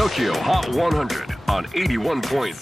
TOKYO HOT 100 on 81.3 J-WAVE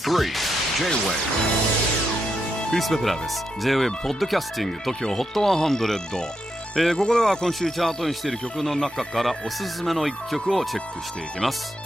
クリス・ベプラーです。J-WAVE ポッドキャスティング TOKYO HOT 100、えー、ここでは今週チャートにしている曲の中からおすすめの一曲をチェックしていきます。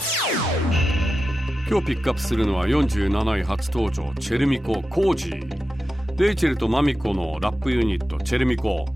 今日ピックアップするのは47位初登場チェルミコ・コージー。レイチェルとマミコのラップユニットチェルミコ。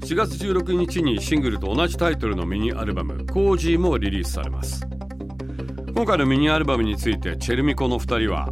4月16日にシングルと同じタイトルのミニアルバム「コージー」もリリースされます。今回のミニアルバムについてチェルミコの2人は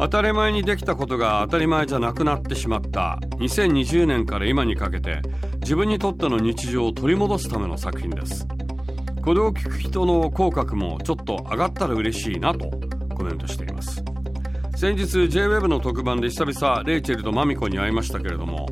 当たり前にできたことが当たり前じゃなくなってしまった2020年から今にかけて自分にとっての日常を取り戻すための作品です。これを聞く人の口角もちょっと上がったら嬉しいなとコメントしています。先日 JWEB の特番で久々レイチェルとマミコに会いましたけれども、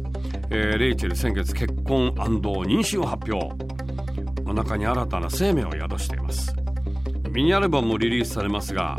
えー、レイチェル先月結婚妊娠を発表。お腹に新たな生命を宿しています。ミニアルバムもリリースされますが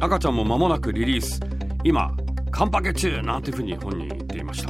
赤ちゃんも間もなくリリース。今カンパケ中なんていうふうに本人言っていました。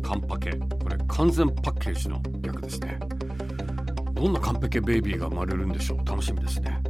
カンパケ。これ完全パッケージの略ですね。どんなカンパケベイビーが生まれるんでしょう。楽しみですね。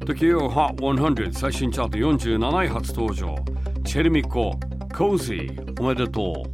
TOKYO HOT 100最新チャート47位初登場。チェルミココージーおめでとう。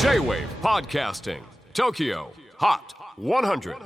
J-WAVE PODCASTING TOKYO HOT 100